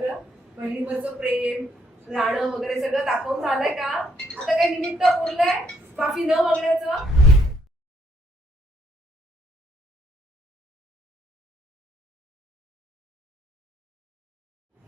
सगळं? बहिणीवरचं प्रेम राहणं वगैरे सगळं दाखवून झालंय का? आता काही निमित्त उरलंय? माफी न मागण्याचं?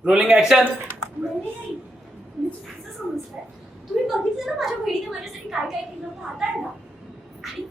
रोलिंग ऍक्शन नाही. तुम्ही चुकीचं समजताय. तुम्ही बघितलं ना माझ्या बहिणीने माझ्यासाठी काय काय केलं पाहताय ना. आणि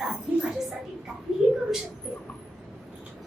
ताई माझ्यासाठी काहीही करू शकते.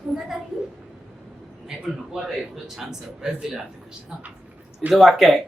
हो ना ताई नाही पण नको आता एवढं छान सरप्राईज दिलं आता कशाला? तिचं वाक्य आहे.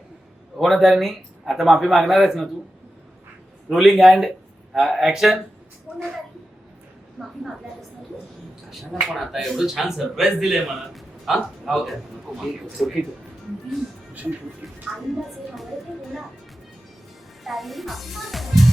हो ना त्याने आता माफी मागणारच ना तू. रोलिंग हँड ऍक्शन कशाला पण आता एवढं छान सरप्राईज दिलंय मला. हा? राहू द्या नको मागे. होणार माफी मागणार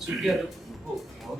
सुट्टी आता नको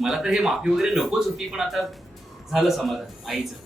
मला तर हे माफी वगैरे नकोच होती पण आता झालं समाधान आईचं.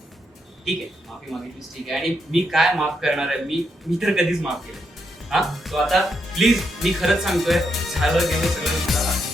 ठीक आहे माफी मागितलीस ठीक आहे. आणि मी काय माफ करणार आहे? मी मी तर कधीच माफ केलं हा? तो आता प्लीज मी खरंच सांगतोय झालं गेलं सगळं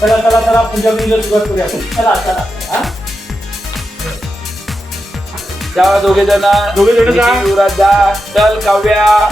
चला चला चला पूजा बिजा सुरुवात करूया. चला चला. हा? जा दोघे जण. दोघे जण जा. युवराज जा. चल काव्या.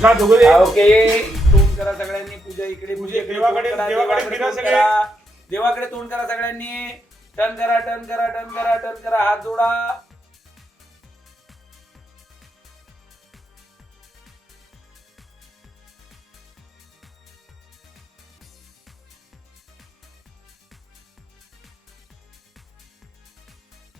ना दोघे. हा, ओके. तोंड करा सगळ्यांनी. पूजा इकडे पूजा इकडे, देवाकडे- तोंड करा, देवाकडे फिरा तोंड सगळे. करा. देवाकडे तोंड करा सगळ्यांनी. टर्न करा टर्न करा टर्न करा टर्न करा. हात जोडा.